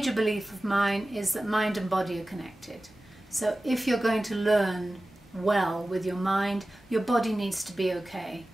belief of mine is that mind and body are connected. So if you're going to learn well with your mind, your body needs to be okay.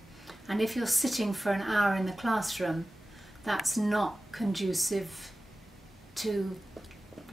And if you're sitting for an hour in the classroom, that's not conducive to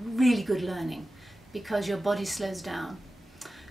really good learning because your body slows down.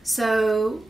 So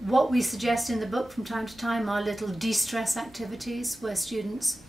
what we suggest in the book from time to time are little de-stress activities where students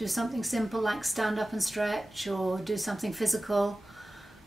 do something simple like stand up and stretch or do something physical.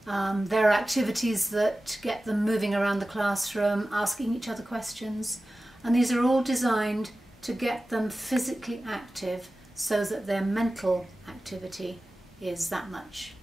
Um, there are activities that get them moving around the classroom, asking each other questions, and these are all designed to get them physically active so that their mental activity is that much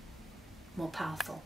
more powerful.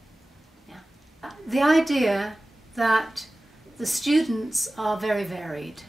Yeah. The idea that the students are very varied,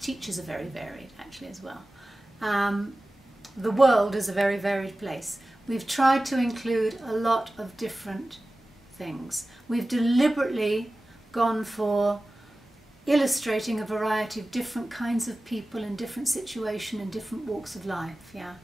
teachers are very varied actually as well. Um, the world is a very varied place. We've tried to include a lot of different things. We've deliberately gone for illustrating a variety of different kinds of people in different situations and different walks of life, yeah,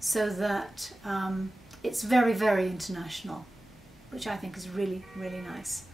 so that um, it's very, very international, which I think is really, really nice.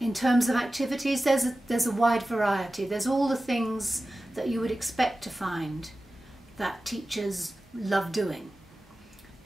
In terms of activities, there's a, there's a wide variety. There's all the things that you would expect to find that teachers love doing.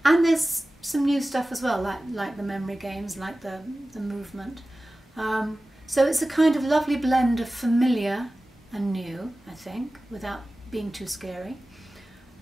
And there's some new stuff as well, like, like the memory games, like the, the movement. Um, so it's a kind of lovely blend of familiar and new, I think, without being too scary.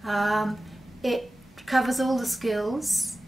Um, it covers all the skills.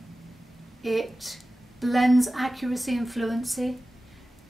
It blends accuracy and fluency.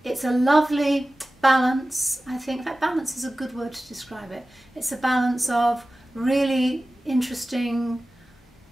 It's a lovely balance, I think. That balance is a good word to describe it. It's a balance of really interesting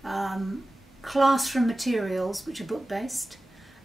um, classroom materials, which are book-based,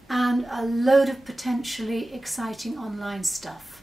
and a load of potentially exciting online stuff.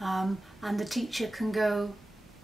Um, and the teacher can go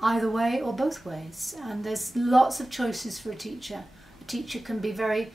either way or both ways. And there's lots of choices for a teacher. A teacher can be very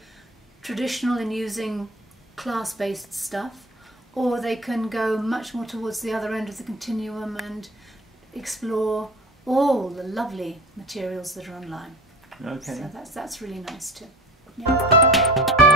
traditional in using class-based stuff, or they can go much more towards the other end of the continuum and explore all the lovely materials that are online. Okay. So that's, that's really nice too. Yeah.